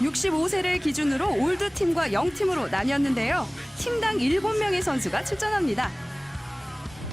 15세를 기준으로 올드팀과 영팀으로 나뉘었는데요. 팀당 7명의 선수가 출전합니다.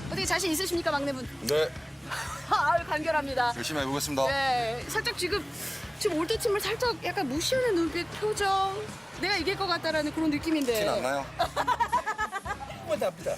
어떻게 자신 있으십니까 막내분? 네, 아 간결합니다. 열심히 해보겠습니다. 네, 살짝 지금 지금 올드 팀을 살짝 약간 무시하는 눈빛, 표정. 내가 이길 것 같다라는 그런 느낌인데. 티는 안 나요? 못합니다.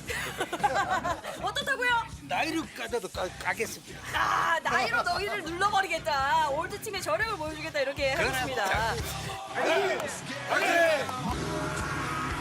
어떻다고요? 나이를 까져도 까, 까겠습니다. 아 나이로 너희를 눌러버리겠다. 올드 팀의 저력을 보여주겠다 이렇게 하겠습니다.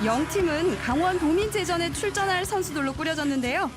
영팀은 강원 도민제전에 출전할 선수들로 꾸려졌는데요.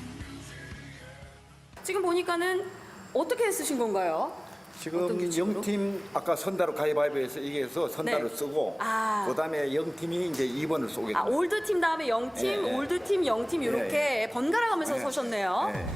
지금 보니까는 어떻게 쓰신 건가요? 어떤 지금 규칙으로? 영팀 아까 선다로 가위바위보에서 이겨서 선다를 네. 쓰고 아. 그다음에 영팀이 이제 2번을 쏘게 아 됩니다. 올드 팀 다음에 영팀, 네, 네. 올드 팀, 영팀 이렇게 번갈아 가면서 네. 서셨네요. 네.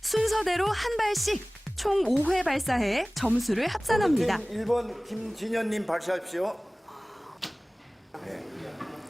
순서대로 한 발씩 총 5회 발사해 점수를 합산합니다. 팀 1번 김진현님 발사하십시오. 네.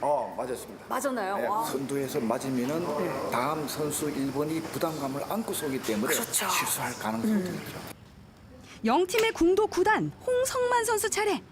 어 맞았습니다. 맞았나요? 네, 와. 선두에서 맞으면은 다음 선수 1번이 부담감을 안고 쏘기 때문에 그렇죠. 실수할 가능성이 있죠. 영팀의 궁도 9단 홍성만 선수 차례.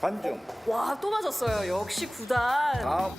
반중. 와, 또 맞았어요. 역시 구단. 다음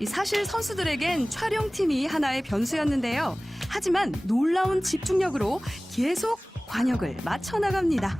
이 사실 선수들에겐 촬영팀이 하나의 변수였는데요. 하지만 놀라운 집중력으로 계속 관역을 맞춰 나갑니다.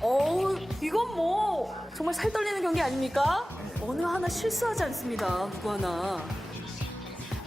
어우, 이건 뭐 정말 살 떨리는 경기 아닙니까? 어느 하나 실수하지 않습니다. 누구 하나.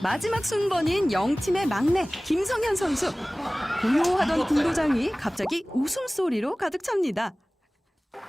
마지막 순번인 영팀의 막내 김성현 선수. 고요하던 군도장이 갑자기 웃음소리로 가득 찹니다.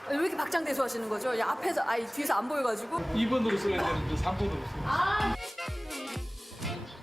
왜 이렇게 박장대소 하시는 거죠? 야, 앞에서, 아니, 뒤에서 안 보여가지고. 2번으로 써야 되는데 3번으로 써.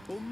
이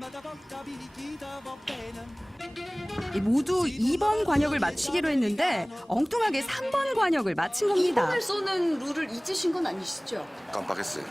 모두 2번 관역을 맞추기로 했는데 엉뚱하게 3번 관역을 맞힌 겁니다. 이번을 쏘는 룰을 잊으신 건 아니시죠? 깜빡했어요.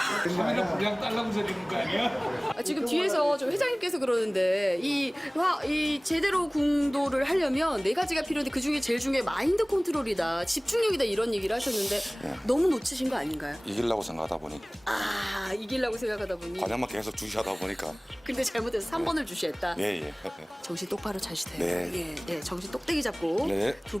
카메라 그냥 딸랑거리는 거 아니야? 아, 지금 뒤에서 저 회장님께서 그러는데 이, 화, 이 제대로 궁도를 하려면 네 가지가 필요한데 그 중에 제일 중요한 마인드 컨트롤이다, 집중력이다 이런 얘기를 하셨는데 너무 놓치신 거 아닌가요? 이기려고 생각하다 보니 아 이기려고 생각하다 보니 과정만 계속 주시하다 보니까 근데 잘못해서 3번을 주시했다. 예, 예. 정신 똑바로 차시세요. 네. 예, 네, 정신 똑대기 잡고 네. 두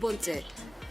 번째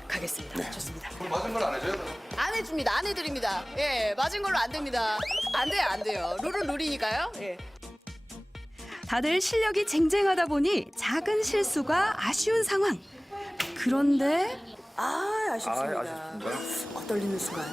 가겠습니다. 좋습니다. 맞은 걸 안 해줘요? 안 해줍니다. 안 해드립니다. 예, 맞은 걸로 안 됩니다. 안 돼요, 안 돼요. 룰은 룰이니까요. 예. 다들 실력이 쟁쟁하다 보니 작은 실수가 아쉬운 상황. 그런데 아, 아쉽습니다. 아, 아쉽습니다. 어, 떨리는 순간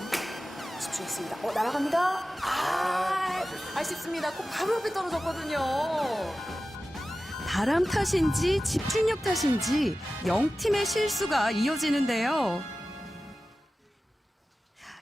집중했습니다. 어, 날아갑니다. 아, 아쉽습니다. 꼭 바로 옆에 떨어졌거든요. 바람 탓인지 집중력 탓인지 영팀의 실수가 이어지는데요.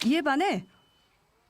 이에 반해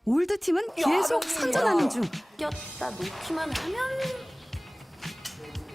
올드팀은 계속 선전하는 중. 꼈다 놓기만 하면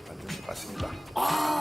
반중 맞습니다. 아,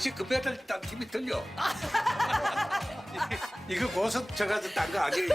아, 역시 그 배달 딴 팀이 틀려. 이거 고속 쳐가지고 딴거 아니에요.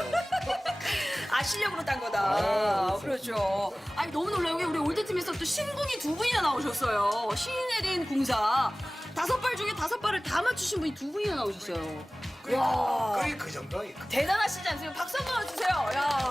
아 실력으로 딴 거다. 그렇죠. 아니 너무 놀라운 게 우리 올드팀에서 또 신궁이 두 분이나 나오셨어요. 신이 내린 궁사. 다섯 발 중에 다섯 발을 다 맞추신 분이 두 분이나 나오셨어요. 와 거의 그 정도니까. 대단하시지 않습니까? 박수 한번 주세요. 야.